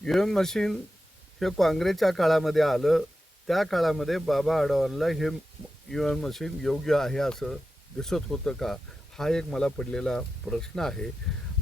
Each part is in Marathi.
यू एम मशीन हे काँग्रेसच्या काळामध्ये आलं त्या काळामध्ये बाबा आडवांना हे यू एम मशीन योग्य आहे असं दिसत होतं का? हा एक मला पडलेला प्रश्न आहे.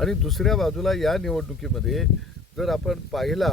आणि दुसऱ्या बाजूला या निवडणुकीमध्ये जर आपण पाहिला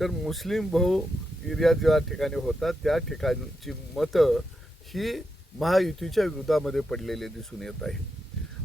तर मुस्लिम भाऊ एरिया ज्या ठिकाणी होता त्या ठिकाणची मतं ही महायुतीच्या विरोधामध्ये पडलेली दिसून येत आहे.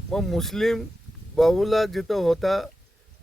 मग मुस्लिम बाहूला जिथं होता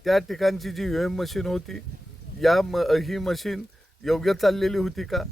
त्या ठिकाणची जी यू एम मशीन होती या म ही मशीन योग्य चाललेली होती का?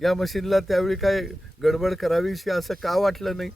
या मशीनला त्यावेळी काय गडबड करावीशी असं का वाटलं नाही?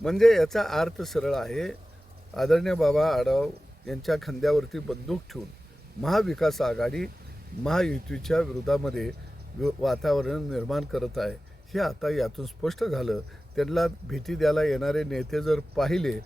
म्हणजे याचा अर्थ सरळ आहे. आदरणीय बाबा आढाव यांच्या खांद्यावरती बंदूक ठेवून महाविकास आघाडी महायुतीच्या विरोधामध्ये वातावरण निर्माण करत आहे. हे आता यातून स्पष्ट झालं. त्यांना भेटी द्यायला येणारे नेते जर पाहिले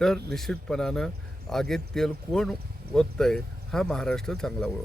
तर निश्चितपणानं आगीत तेल कोण ओततंय हा महाराष्ट्र चांगला ओळख